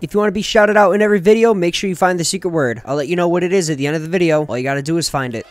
If you want to be shouted out in every video, make sure you find the secret word. I'll let you know what it is at the end of the video. All you gotta do is find it.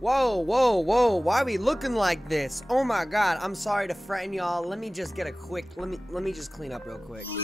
Whoa, whoa, whoa, why are we looking like this? Oh my god, I'm sorry to frighten y'all. Let me just get a quick, let me, let me just clean up real quick. Woo,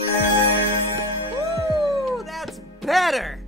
that's better.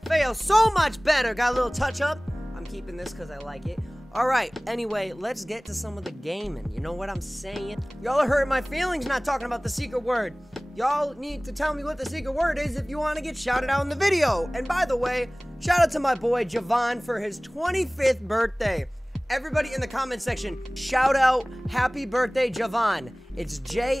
Fail so much better. Got a little touch up. Keeping this because I like it. All right, anyway, let's get to some of the gaming. You know what I'm saying? Y'all are hurting my feelings not talking about the secret word. Y'all need to tell me what the secret word is if you want to get shouted out in the video. And by the way, shout out to my boy Javon for his 25th birthday. Everybody in the comment section, shout out happy birthday Javon. It's J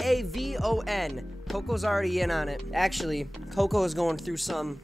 A V O N. Coco's already in on it. Actually, Coco is going through some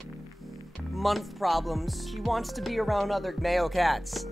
month problems. She wants to be around other male cats.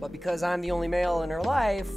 But because I'm the only male in her life,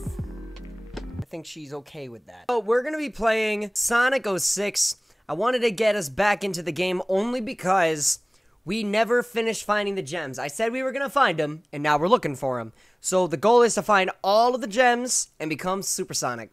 I think she's okay with that. So we're gonna be playing Sonic 06. I wanted to get us back into the game only because we never finished finding the gems. I said we were gonna find them, and now we're looking for them. So the goal is to find all of the gems and become Super Sonic.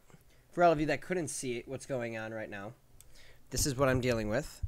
For all of you that couldn't see what's going on right now, this is what I'm dealing with.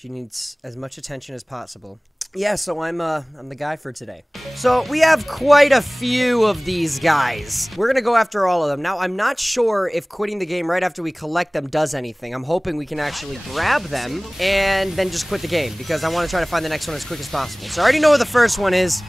She needs as much attention as possible. Yeah, so I'm uh I'm the guy for today. So we have quite a few of these guys. We're gonna go after all of them. Now I'm not sure if quitting the game right after we collect them does anything. I'm hoping we can actually grab them and then just quit the game because I want to try to find the next one as quick as possible. So I already know where the first one is.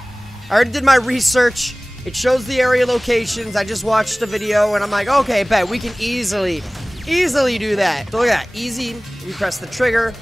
I already did my research. It shows the area locations. I just watched the video and I'm like, okay, bet we can easily, easily do that. So look at that, easy. We press the trigger.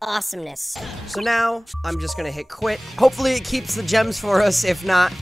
Awesomeness. So now, I'm just gonna hit quit. Hopefully it keeps the gems for us, if not...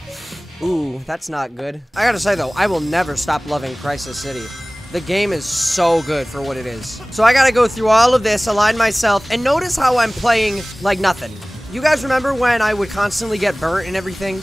Ooh, that's not good. I gotta say though, I will never stop loving Crisis City. The game is so good for what it is. So I gotta go through all of this, align myself, and notice how I'm playing like nothing. You guys remember when I would constantly get burnt and everything?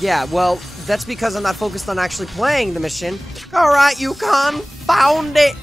Yeah, well, that's because I'm not focused on actually playing the mission. Alright, you confound it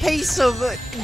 piece of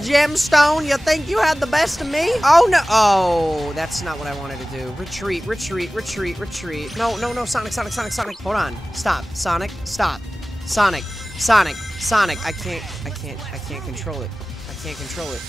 gemstone. You think you had the best of me? Oh, no. Oh, that's not what I wanted to do. Retreat, retreat, retreat, retreat. No, no, no. Sonic, Sonic, Sonic, Sonic. Hold on. Stop. Sonic, stop. Sonic, Sonic, Sonic. I can't, I can't, I can't control it. I can't control it.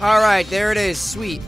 All right, there it is. Sweet.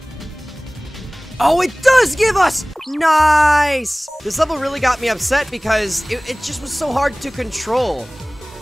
Oh, it does give us! Nice! This level really got me upset because it, it just was so hard to control.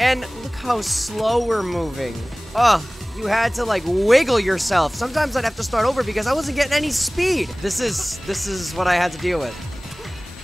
And look how slow we're moving. Ugh, you had to like wiggle yourself. Sometimes I'd have to start over because I wasn't getting any speed. This is, this is what I had to deal with.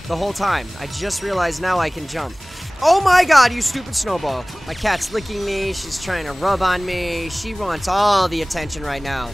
The whole time. I just realized now I can jump. Oh my god, you stupid snowball. My cat's licking me. She's trying to rub on me. She wants all the attention right now.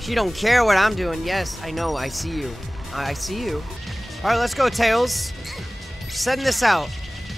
She don't care what I'm doing. Yes, I know. I see you. I see you. All right, let's go, Tails. Send this out.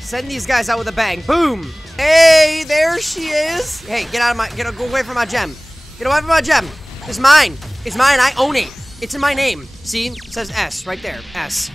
Send these guys out with a bang. Boom. Hey, there she is. Hey, get out of my, get away from my gem. Get away from my gem. It's mine. It's mine. I own it. It's in my name. See? It says S right there. S.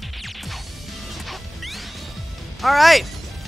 All right.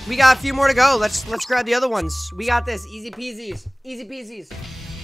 We got a few more to go. Let's let's grab the other ones. We got this. Easy peasies. Easy peasies.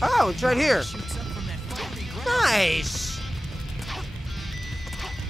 Oh, it's right here. Nice.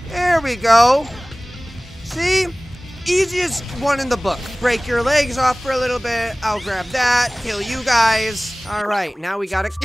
There we go. See? Easiest one in the book. Break your legs off for a little bit. I'll grab that. Kill you guys. All right, now we gotta...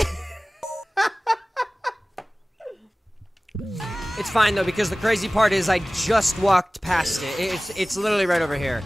it's fine, though, because the crazy part is I just walked past it. It's, it's literally right over here.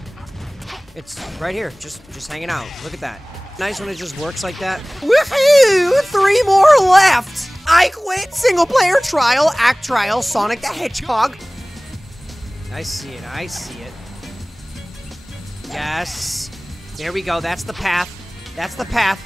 It's right here, just, just hanging out. Look at that. Nice when it just works like that. Woohoo! Three more left! I quit! Single player trial, act trial, Sonic the Hedgehog. I see it, I see it. Yes. There we go, that's the path. That's the path.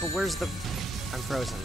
But where's the... I'm frozen.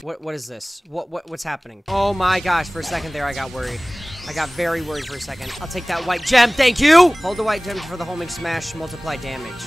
What, what is this? What, what, what's happening? Oh my gosh, for a second there I got worried. I got very worried for a second. I'll take that white gem, thank you! Hold the white gem for the homing smash, multiply damage.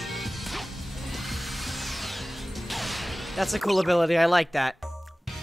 That's a cool ability. I like that.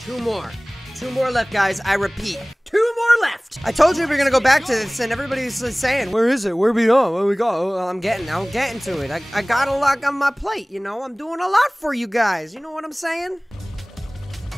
Two more. Two more left, guys. I repeat. Two more left. I told you we are gonna go back to this, and everybody's saying, "Where is it? Where we go? Where we go?" Well, I'm getting, I'm getting to it. I, I got a lot on my plate. You know, I'm doing a lot for you guys. You know what I'm saying?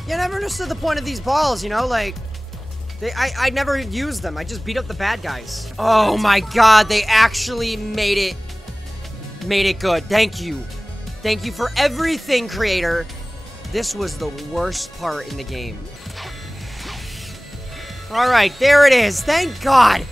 You never understood the point of these balls. You know, like They, I, I never used them. I just beat up the bad guys. Oh my god, they actually made it, made it good. Thank you. Thank you for everything, creator. This was the worst part in the game. All right, there it is. Thank God.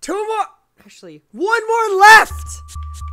Two more. Actually, one more left.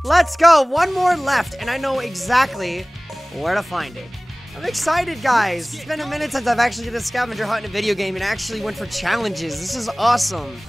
Let's go. One more left, and I know exactly where to find it. I'm excited, guys. It's been a minute since I've actually did a scavenger hunt in a video game and actually went for challenges. This is awesome.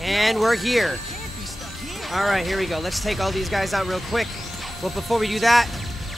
And we're here. All right, here we go. Let's take all these guys out real quick. But before we do that,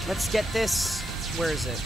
let's get this. Where is it?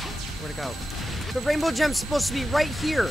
Where'd it go? The rainbow gem's supposed to be right here.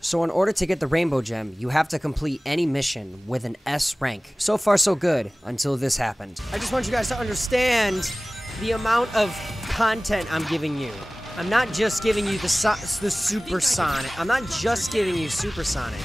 So in order to get the rainbow gem, you have to complete any mission with an S rank. So far so good, until this happened. I just want you guys to understand the amount of content I'm giving you. I'm not just giving you the, so the Super Sonic. I'm not just giving you Super Sonic.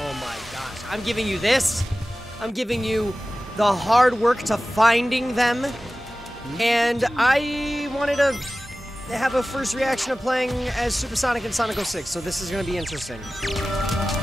Oh my gosh. I'm giving you this. I'm giving you the hard work to finding them. And I wanted to have a first reaction of playing as Super Sonic and Sonic 06, so this is going to be interesting.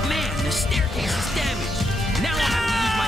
Man, the staircase is damaged. Now I have to use my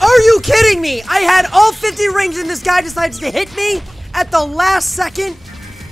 power. Are you kidding me? I had all 50 rings and this guy decides to hit me at the last second?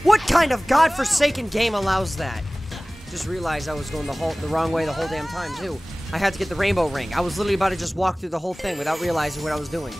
What kind of godforsaken game allows that? Just realized I was going the whole the wrong way the whole damn time too. I had to get the rainbow ring. I was literally about to just walk through the whole thing without realizing what I was doing.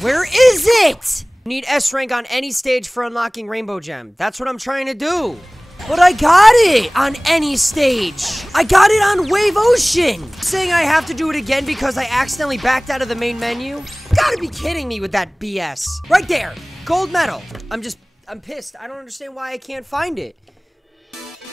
Where is it? Need S rank on any stage for unlocking rainbow gem. That's what I'm trying to do. But I got it on any stage. I got it on Wave Ocean. Saying I have to do it again because I accidentally backed out of the main menu? Gotta be kidding me with that BS. Right there, gold medal. I'm just, I'm pissed. I don't understand why I can't find it.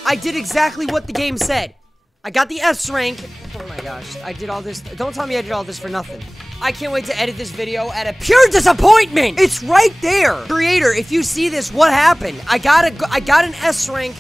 I did exactly what the game said. I got the S rank. Oh my gosh, I did all this. Don't tell me I did all this for nothing. I can't wait to edit this video at a pure disappointment. It's right there. Creator, if you see this, what happened? I got a, I got an S rank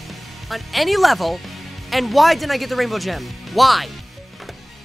on any level, and why didn't I get the rainbow gem? Why?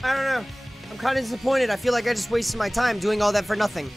I don't know. I'm kind of disappointed. I feel like I just wasted my time doing all that for nothing.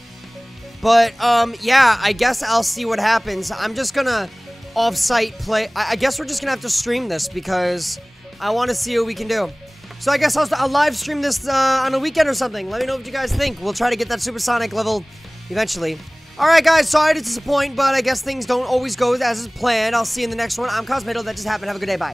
But, um, yeah, I guess I'll see what happens. I'm just gonna off-site play. I, I guess we're just gonna have to stream this because I want to see what we can do. So I guess I'll, I'll live stream this uh, on a weekend or something. Let me know what you guys think. We'll try to get that Super Sonic level eventually. Alright guys, sorry to disappoint, but I guess things don't always go as planned. I'll see you in the next one. I'm Cosmitto. That just happened. Have a good day. Bye.